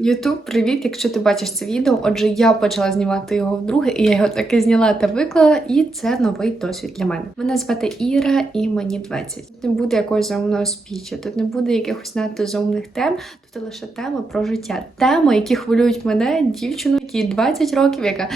Ютуб, привіт! Якщо ти бачиш це відео, отже, я почала знімати його вдруге, і я його таки зняла та виклала, і це новий досвід для мене. Мене звати Іра, і мені 20. Тут не буде якогось заумного спічу, тут не буде якихось надто заумних тем, тут лише теми про життя. Теми, які хвилюють мене, дівчину, якій 20 років, яка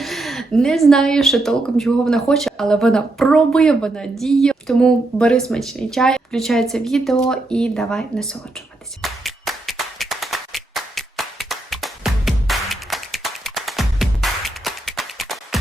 не знає, що толком чого вона хоче, але вона пробує, вона діє. Тому бери смачний чай, включай це відео і давай насолоджуватися.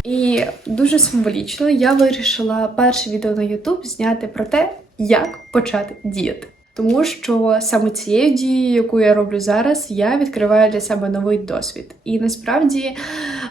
І дуже символічно я вирішила перше відео на YouTube зняти про те, як почати діяти. Тому що саме цією дією, яку я роблю зараз, я відкриваю для себе новий досвід. І насправді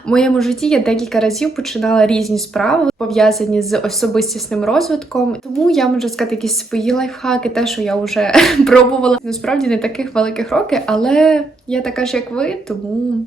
в моєму житті я декілька разів починала різні справи, пов'язані з особистісним розвитком. Тому я можу сказати якісь свої лайфхаки, те, що я вже пробувала. Насправді не таких великих років, але я така ж, як ви, тому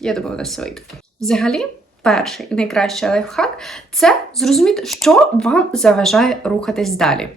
я думаю, у нас все. Взагалі, перший і найкращий лайфхак це зрозуміти, що вам заважає рухатись далі.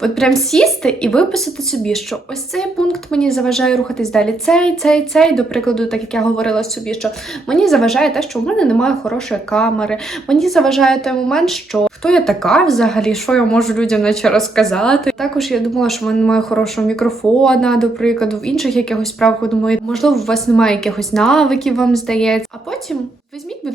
От прям сісти і виписати собі, що ось цей пункт мені заважає рухатись далі. Цей, цей, цей, до прикладу, так як я говорила собі, що мені заважає те, що в мене немає хорошої камери. Мені заважає той момент, що хто я така взагалі, що я можу людям наче розказати. Також я думала, що в мене немає хорошого мікрофона, до прикладу, в інших якихось справах думаю, можливо, у вас немає якихось навиків, вам здається. А потім візьміть, будь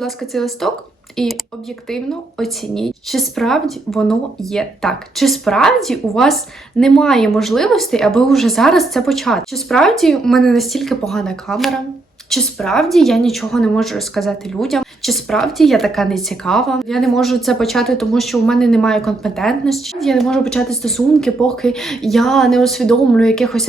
ласка, цей листок. І об'єктивно оцініть, чи справді воно є так, чи справді у вас немає можливостей, аби вже зараз це почати. Чи справді у мене настільки погана камера? Чи справді я нічого не можу розказати людям? Чи справді я така нецікава? Я не можу це почати, тому що у мене немає компетентності. Я не можу почати стосунки, поки я не усвідомлю якихось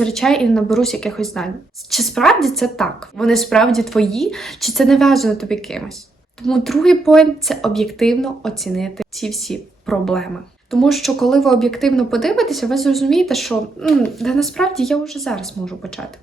речей і не наберусь якихось знань. Чи справді це так? Вони справді твої, чи це нав'язано тобі кимось? Тому другий поінт це об'єктивно оцінити ці всі проблеми. Тому що коли ви об'єктивно подивитеся, ви зрозумієте, що да насправді я вже зараз можу почати.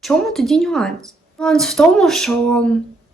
Чому тоді нюанс? Нюанс в тому, що,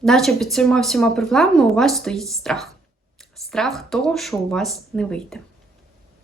наче під цими всіма проблемами, у вас стоїть страх. Страх того, що у вас не вийде.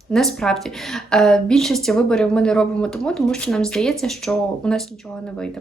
Насправді, е, більшості виборів ми не робимо тому, тому що нам здається, що у нас нічого не вийде.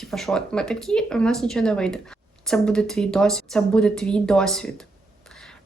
Типа, що ми такі, у нас нічого не вийде. Це буде твій досвід, це буде твій досвід.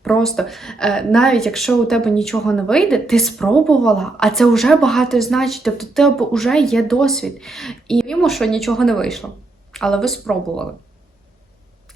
Просто е, навіть якщо у тебе нічого не вийде, ти спробувала, а це вже багато значить. Тобто, у тебе вже є досвід. І вімо, що нічого не вийшло. Але ви спробували.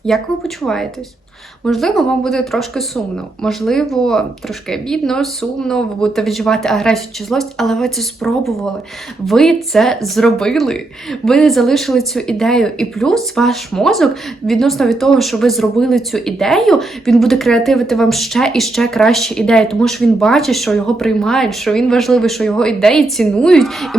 Як ви почуваєтесь? Можливо, вам буде трошки сумно, можливо, трошки бідно, сумно, ви будете відчувати агресію чи злость, але ви це спробували. Ви це зробили. Ви залишили цю ідею. І плюс ваш мозок, відносно від того, що ви зробили цю ідею, він буде креативити вам ще і ще кращі ідеї, тому що він бачить, що його приймають, що він важливий, що його ідеї цінують, і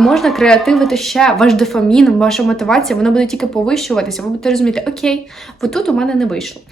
можна креативити ще. Ваш дофамін, ваша мотивація, вона буде тільки повищуватися. Ви будете розуміти, окей, тут у мене не вийшло.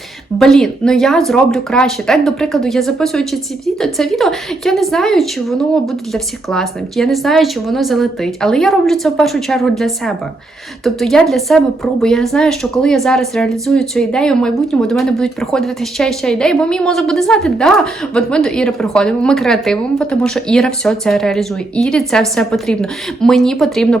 Блін, ну я зроблю краще. Так, до прикладу, я записуючи ці відео, це відео, я не знаю, чи воно буде для всіх класним, я не знаю, чи воно залетить, але я роблю це в першу чергу для себе. Тобто я для себе пробую. Я знаю, що коли я зараз реалізую цю ідею, в майбутньому до мене будуть приходити ще і ще ідеї, бо мій мозок буде знати, да, от ми до Іри приходимо, ми креативимо, тому що Іра все це реалізує. Ірі це все потрібно. Мені потрібно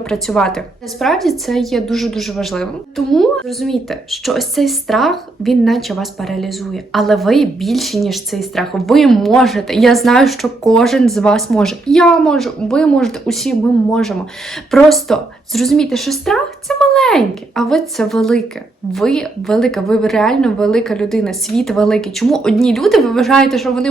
працювати. Насправді це є дуже дуже важливим. Тому розумійте, що ось цей страх він наче вас паралізує, але ви більше ніж цей страх. Ви можете. Я знаю, що кожен з вас може. Я можу, ви можете, усі ми можемо. Просто зрозумійте, що страх це маленьке, а ви це велике. Ви велика, ви реально велика людина, світ великий. Чому одні люди ви вважаєте, що вони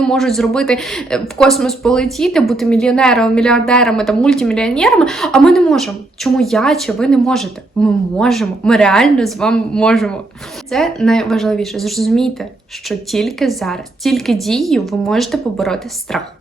можуть зробити е, в космос полетіти, бути мільйонерами, мільярдерами та мультимільйонерами, а ми не можемо. Чому я чи ви не можете? Ми можемо. Ми реально з вами можемо. Це найважливіше. Зрозумійте, що тільки зараз, тільки дією ви можете побороти страх.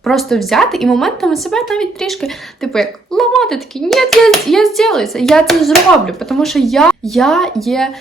Просто взяти і моментами себе навіть трішки, типу, як ламати такі, ні, я, я зроблю це, я це зроблю, тому що я, я є.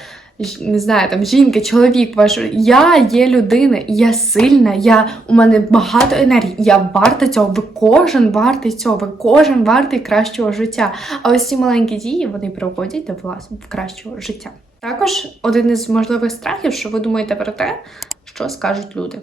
Не знаю, там жінка, чоловік ваш, я є людина, я сильна, я у мене багато енергії, я варта цього, ви кожен вартий цього, ви кожен вартий кращого життя. А ось ці маленькі дії вони приводять до вас кращого життя. Також один із можливих страхів, що ви думаєте про те, що скажуть люди.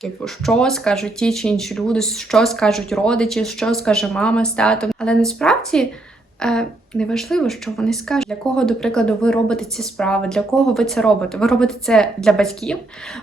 Типу, що скажуть ті чи інші люди, що скажуть родичі, що скаже мама з татом. Але насправді е, Неважливо, що вони скажуть, для кого, до прикладу, ви робите ці справи, для кого ви це робите. Ви робите це для батьків,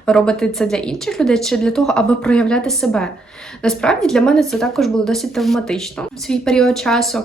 ви робите це для інших людей чи для того, аби проявляти себе. Насправді для мене це також було досить травматично в свій період часу.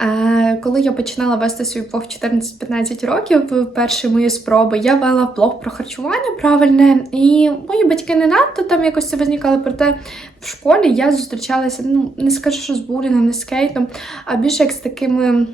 Е, коли я починала вести свій блог 14-15 років, перші мої спроби, я вела блог про харчування правильне, і мої батьки не надто там якось це виникали. Проте в школі я зустрічалася, ну не скажу, що з булінгом, не з кейтом, а більше як з такими.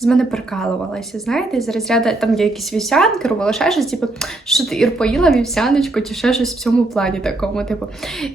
З мене прикалувалася, знаєте, з розряду там є якісь вівсянки, робила ще щось, типу, що ти Ір поїла вівсяночку, чи ще щось в цьому плані такому, типу.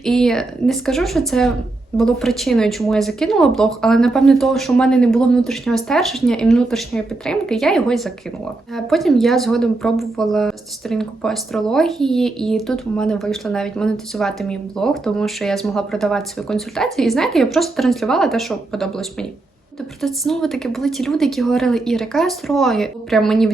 І не скажу, що це було причиною, чому я закинула блог, але напевне того, що в мене не було внутрішнього стерження і внутрішньої підтримки, я його й закинула. Потім я згодом пробувала сторінку по астрології, і тут в мене вийшло навіть монетизувати мій блог, тому що я змогла продавати свої консультації. І знаєте, я просто транслювала те, що подобалось мені. Проте знову таки були ті люди, які говорили Іра, яка астрологія? Прямо мені в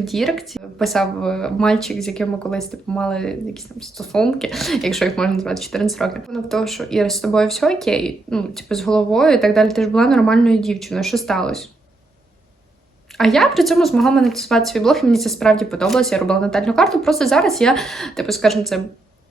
Діректі писав е, мальчик, з яким ми колись типу мали якісь там стосунки, якщо їх можна назвати 14 років. Воно того, що Іра, з тобою все окей, ну типу з головою і так далі. Ти ж була нормальною дівчиною. Що сталося? А я при цьому змогла монетизувати свій блог, і мені це справді подобалося. Я робила натальну карту. Просто зараз я, типу, скажімо, це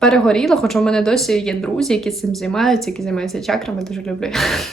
перегоріла, хоча в мене досі є друзі, які цим займаються, які займаються чакрами, дуже люблю.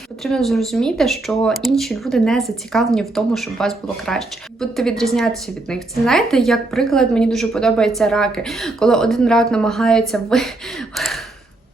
Потрібно зрозуміти, що інші люди не зацікавлені в тому, щоб у вас було краще. Будете відрізнятися від них. Це знаєте, як приклад, мені дуже подобаються раки. Коли один рак намагається ви.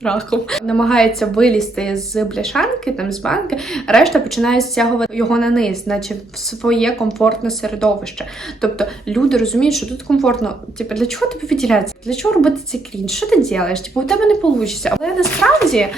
Раком намагається вилізти з бляшанки, там з банки, решта починає стягувати його на низ, наче в своє комфортне середовище. Тобто люди розуміють, що тут комфортно. Типу, для чого тобі виділятися? Для чого робити цей крінж? Що ти робиш? Типу, у тебе не вийде. Але насправді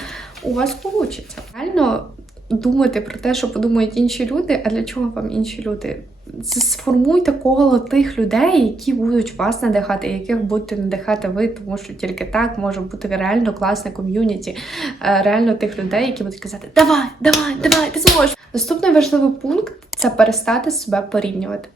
у вас вийде. Реально думати про те, що подумають інші люди, а для чого вам інші люди? Сформуйте коло тих людей, які будуть вас надихати, яких будете надихати ви, тому що тільки так може бути реально класне ком'юніті, е, реально тих людей, які будуть казати Давай, давай, давай, ти зможеш. Наступний важливий пункт це перестати себе порівнювати.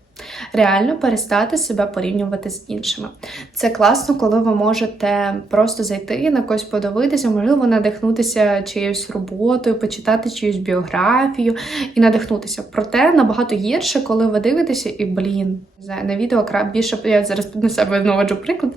Реально перестати себе порівнювати з іншими. Це класно, коли ви можете просто зайти на когось подивитися, можливо, надихнутися чиєюсь роботою, почитати чиюсь біографію і надихнутися. Проте набагато гірше, коли ви дивитеся, і блін, на відео більше я зараз на себе наводжу приклад,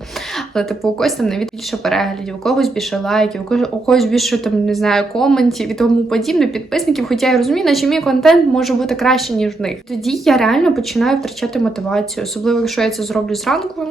але типу у когось там на відео більше переглядів, у когось більше лайків, у когось більше там не знаю коментів і тому подібне, підписників. Хоча я розумію, наче мій контент може бути краще, ніж в них. Тоді я реально починаю втрачати мотивацію, особливо якщо я це зроблю зранку.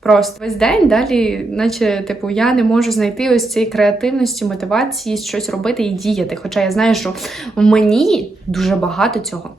Просто весь день далі, наче, типу, я не можу знайти ось цієї креативності, мотивації щось робити і діяти. Хоча я знаю, що в мені дуже багато цього.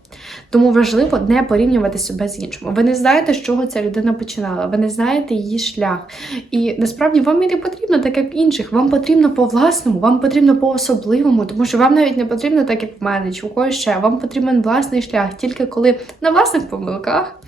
Тому важливо не порівнювати себе з іншими. Ви не знаєте, з чого ця людина починала, ви не знаєте її шлях. І насправді вам і не потрібно так, як інших. Вам потрібно по власному, вам потрібно по особливому, тому що вам навіть не потрібно так, як в мене, чи у когось ще. Вам потрібен власний шлях, тільки коли на власних помилках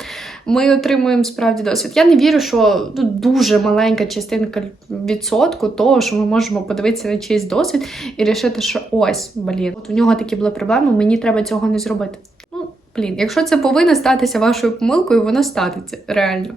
ми отримуємо справді досвід. Я не вірю, що ну, дуже маленька частинка відсотку того, що ми можемо подивитися на чийсь досвід і рішити, що ось, блін, от у нього такі були проблеми, мені треба цього не зробити. Ну, блін, якщо це повинно статися вашою помилкою, воно статиться реально.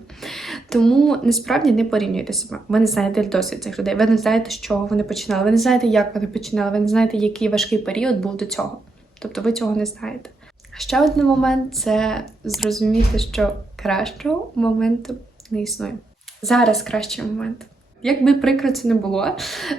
Тому насправді не порівнюйте себе. Ви не знаєте досвід цих людей, ви не знаєте, з чого вони починали, ви не знаєте, як вони починали, ви не знаєте, який важкий період був до цього. Тобто ви цього не знаєте. Ще один момент це зрозуміти, що кращого моменту не існує. Зараз кращий момент. Якби прикро це не було,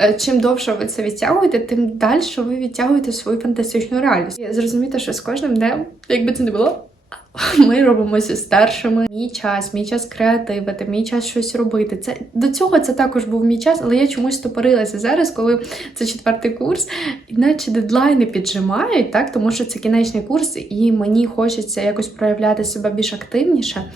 е, чим довше ви це відтягуєте, тим далі ви відтягуєте свою фантастичну реальність. І зрозуміти, що з кожним днем, якби це не було, ми робимося старшими. Мій час, мій час креативити, мій час щось робити. Це до цього це також був мій час, але я чомусь стопорилася зараз, коли це четвертий курс, іначе дедлайни піджимають, так тому що це кінечний курс, і мені хочеться якось проявляти себе більш активніше.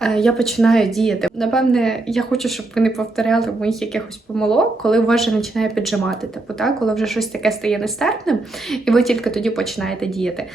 Е, Я починаю діяти. Напевне, я хочу, щоб ви не повторяли моїх якихось помилок, коли вас вже починає піджимати. Типу, так, коли вже щось таке стає нестерпним, і ви тільки тоді починаєте діяти.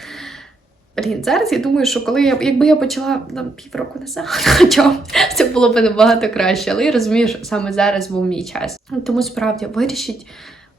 Блін, зараз я думаю, що коли я якби я почала там півроку назад, хоча це було б набагато краще, але я розумію, що саме зараз був мій час. Тому справді вирішіть,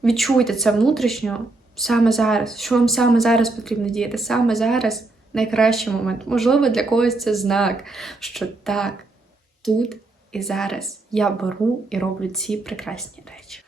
відчуйте це внутрішньо саме зараз. Що вам саме зараз потрібно діяти? Саме зараз найкращий момент. Можливо, для когось це знак, що так, тут і зараз я беру і роблю ці прекрасні речі.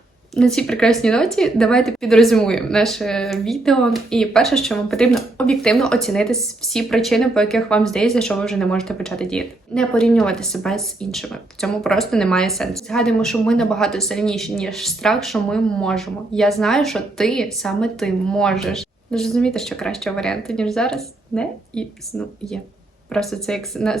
На цій прекрасній ноті давайте підрозумуємо наше відео. І перше, що вам потрібно об'єктивно оцінити всі причини, по яких вам здається, що ви вже не можете почати діяти. Не порівнювати себе з іншими. В цьому просто немає сенсу. Згадуємо, що ми набагато сильніші, ніж страх, що ми можемо. Я знаю, що ти саме ти можеш. Зрозуміти, що кращого варіанту, ніж зараз, не існує. Просто це як на-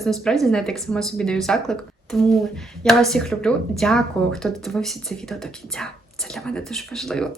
насправді знаєте, як сама собі даю заклик. Тому я вас всіх люблю. Дякую, хто додивився це відео до кінця. Це для мене дуже важливо,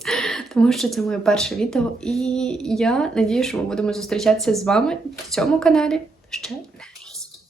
тому що це моє перше відео, і я надію, що ми будемо зустрічатися з вами в цьому каналі ще не раз.